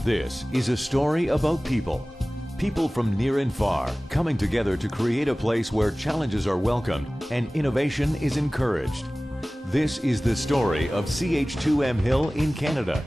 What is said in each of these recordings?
This is a story about people. People from near and far coming together to create a place where challenges are welcomed and innovation is encouraged. This is the story of CH2M Hill in Canada.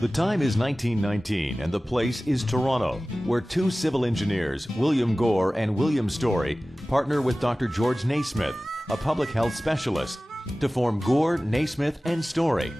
The time is 1919 and the place is Toronto, where two civil engineers, William Gore and William Storrie, partner with Dr. George Nasmith, a public health specialist, to form Gore, Nasmith, and Storrie.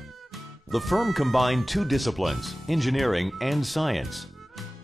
The firm combined two disciplines, engineering and science.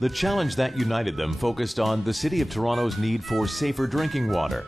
The challenge that united them focused on the City of Toronto's need for safer drinking water.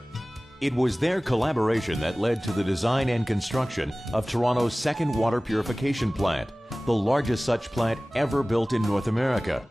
It was their collaboration that led to the design and construction of Toronto's second water purification plant, the largest such plant ever built in North America.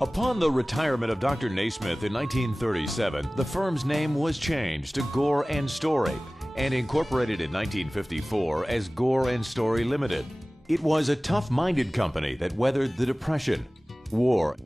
Upon the retirement of Dr. Nasmith in 1937, the firm's name was changed to Gore and Storrie and incorporated in 1954 as Gore and Storrie Limited. It was a tough-minded company that weathered the Depression, war,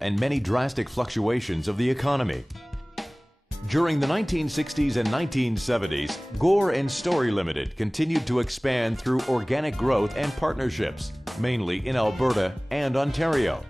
and many drastic fluctuations of the economy. During the 1960s and 1970s, Gore and Storrie Limited continued to expand through organic growth and partnerships, mainly in Alberta and Ontario.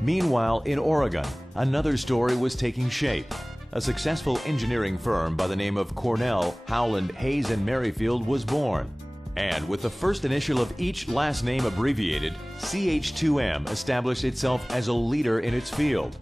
Meanwhile, in Oregon, another story was taking shape. A successful engineering firm by the name of Cornell, Howland, Hayes, and Merryfield was born. And with the first initial of each last name abbreviated, CH2M established itself as a leader in its field.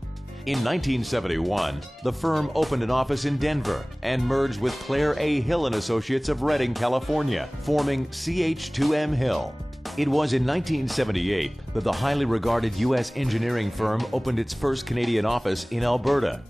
In 1971, the firm opened an office in Denver and merged with Clair A. Hill and Associates of Redding, California, forming CH2M Hill. It was in 1978 that the highly regarded U.S. engineering firm opened its first Canadian office in Alberta.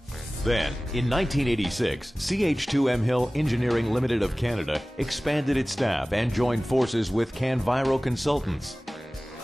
Then, in 1986, CH2M Hill Engineering Limited of Canada expanded its staff and joined forces with Canviro Consultants.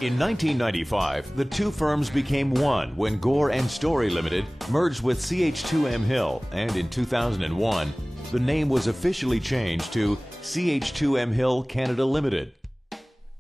In 1995, the two firms became one when Gore and Storrie Limited merged with CH2M Hill, and in 2001, the name was officially changed to CH2M Hill Canada Limited.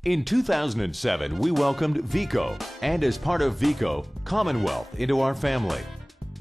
In 2007, we welcomed VECO, and as part of VECO, Commonwealth into our family.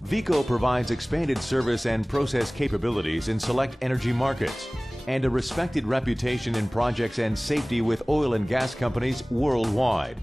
VECO provides expanded service and process capabilities in select energy markets and a respected reputation in projects and safety with oil and gas companies worldwide.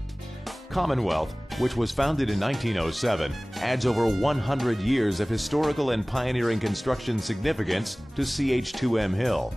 Commonwealth, which was founded in 1907, adds over 100 years of historical and pioneering construction significance to CH2M Hill.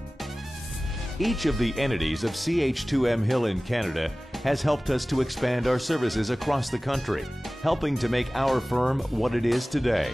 Each of the entities of CH2M Hill in Canada has helped us to expand our services across the country, helping to make our firm what it is today.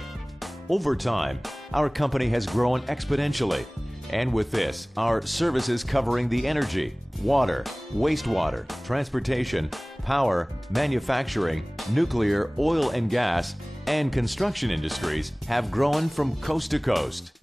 Over time, our company has grown exponentially, and with this, our services covering the energy, water, wastewater, transportation, power, manufacturing, nuclear, oil and gas, and construction industries have grown from coast to coast.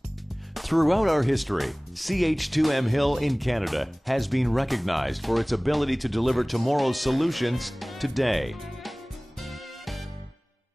Throughout our history, CH2M Hill in Canada has been recognized for its ability to deliver tomorrow's solutions today.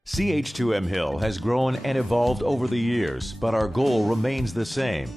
CH2M Hill has grown and evolved over the years, but our goal remains the same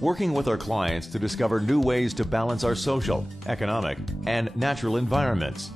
working with our clients to discover new ways to balance our social, economic, and natural environments.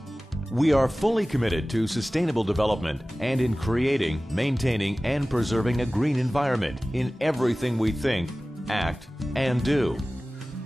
We are fully committed to sustainable development and in creating, maintaining, and preserving a green environment in everything we think, act, and do.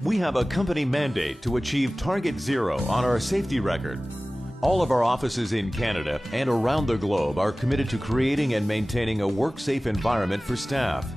We have a company mandate to achieve Target Zero on our safety record. All of our offices in Canada and around the globe are committed to creating and maintaining a work-safe environment for staff.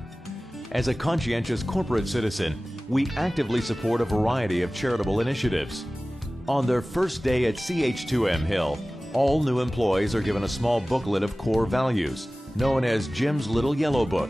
As a conscientious corporate citizen, we actively support a variety of charitable initiatives. On their first day at CH2M Hill, all new employees are given a small booklet of core values, known as Jim's Little Yellow Book,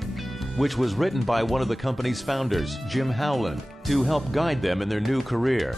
which was written by one of the company's founders, Jim Howland, to help guide them in their new career.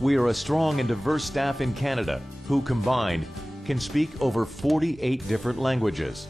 We are a strong and diverse staff in Canada who combined can speak over 48 different languages.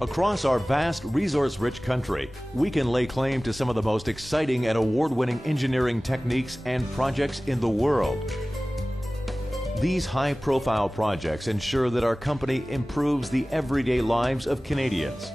Across our vast, resource rich country, we can lay claim to some of the most exciting and award winning engineering techniques and projects in the world. These high profile projects ensure that our company improves the everyday lives of Canadians.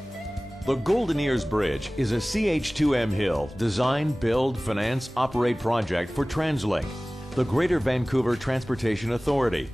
The Golden Ears Bridge is a CH2M Hill design, build, finance, operate project for TransLink, the Greater Vancouver Transportation Authority,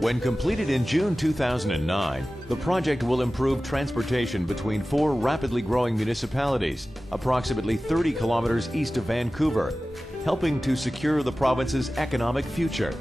when completed in June 2009, the project will improve transportation between four rapidly growing municipalities, approximately 30 kilometers east of Vancouver, helping to secure the province's economic future.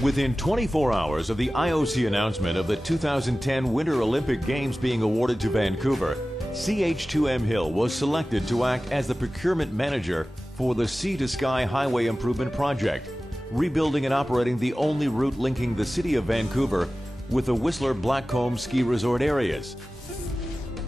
Within 24 hours of the IOC announcement of the 2010 Winter Olympic Games being awarded to Vancouver, CH2M Hill was selected to act as the procurement manager for the Sea to Sky Highway Improvement Project, rebuilding and operating the only route linking the city of Vancouver with the Whistler Blackcomb ski resort areas.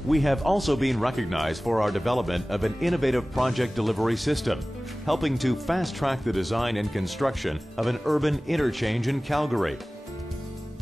We have also been recognized for our development of an innovative project delivery system helping to fast track the design and construction of an urban interchange in Calgary.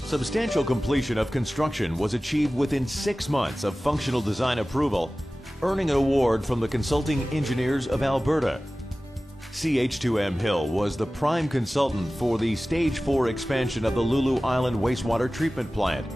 Substantial completion of construction was achieved within six months of functional design approval, earning an award from the Consulting Engineers of Alberta. CH2M Hill was the prime consultant for the Stage 4 expansion of the Lulu Island Wastewater Treatment Plant,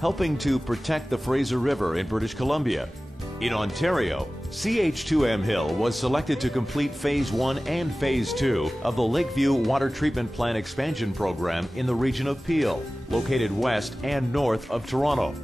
helping to protect the Fraser River in British Columbia. In Ontario, CH2M Hill was selected to complete Phase 1 and Phase 2 of the Lakeview Water Treatment Plant expansion program in the region of Peel, located west and north of Toronto.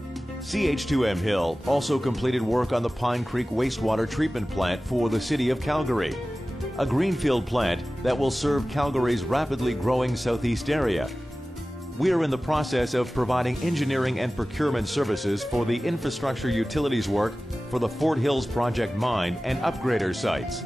CH2M Hill also completed work on the Pine Creek Wastewater Treatment Plant for the City of Calgary, a greenfield plant that will serve Calgary's rapidly growing southeast area we are in the process of providing engineering and procurement services for the infrastructure utilities work for the Fort Hills Project mine and upgrader sites.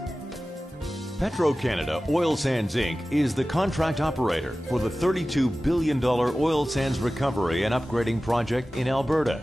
Petro-Canada Oil Sands Inc. is the contract operator for the $32 billion oil sands recovery and upgrading project in Alberta.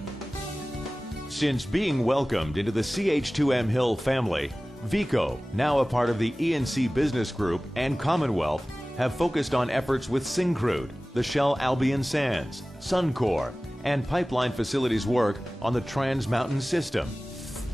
Since being welcomed into the CH2M Hill family, VECO, now a part of the E&C Business Group and Commonwealth, have focused on efforts with Syncrude, the Shell Albian Sands, Suncor, and pipeline facilities work on the Trans Mountain System.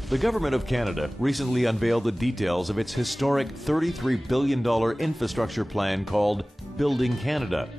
The Government of Canada recently unveiled the details of its historic $33 billion infrastructure plan called Building Canada.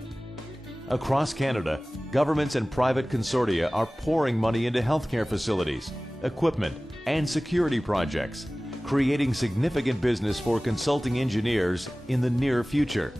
Across Canada, governments and private consortia are pouring money into healthcare facilities, equipment, and security projects, creating significant business for consulting engineers in the near future.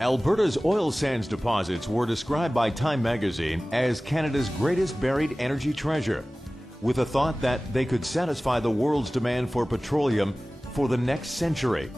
Alberta's oil sands deposits were described by Time magazine as Canada's greatest buried energy treasure, with a thought that they could satisfy the world's demand for petroleum for the next century.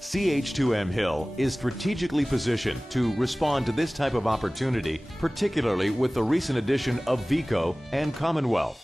CH2M Hill is strategically positioned to respond to this type of opportunity, particularly with the recent addition of VECO and Commonwealth.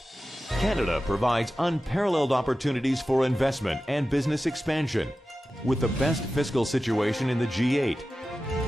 Canada provides unparalleled opportunities for investment and business expansion, with the best fiscal situation in the G8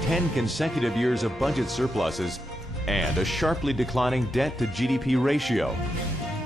10 consecutive years of budget surpluses, and a sharply declining debt to GDP ratio.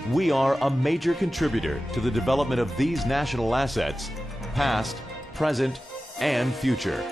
We are a major contributor to the development of these national assets, past, present, and future.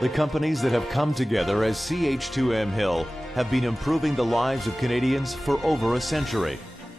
The companies that have come together as CH2M Hill have been improving the lives of Canadians for over a century.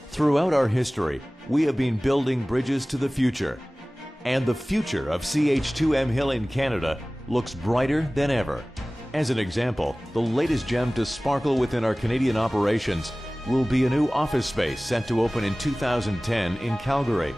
Throughout our history, we have been building bridges to the future. And the future of CH2M Hill in Canada looks brighter than ever. As an example, the latest gem to sparkle within our Canadian operations will be a new office space set to open in 2010 in Calgary.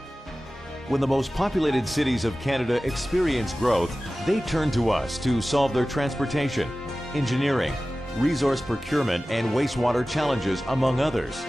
When the most populated cities of Canada experience growth, they turn to us to solve their transportation, engineering, resource procurement, and wastewater challenges, among others.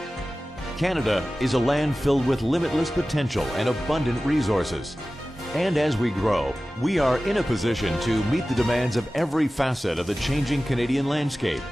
Canada is a land filled with limitless potential and abundant resources. And as we grow, we are in a position to meet the demands of every facet of the changing Canadian landscape.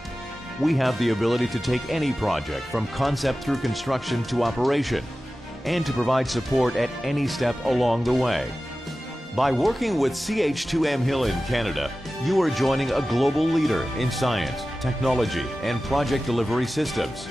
We have the ability to take any project from concept through construction to operation and to provide support at any step along the way. By working with CH2M Hill in Canada, you are joining a global leader in science, technology, and project delivery systems.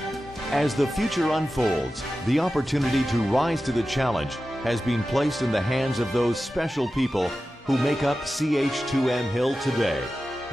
As the future unfolds, the opportunity to rise to the challenge has been placed in the hands of those special people who make up CH2M Hill today.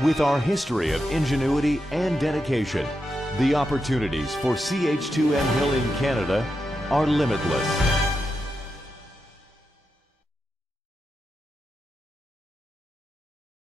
With our history of ingenuity and dedication, the opportunities for CH2M Hill in Canada are limitless.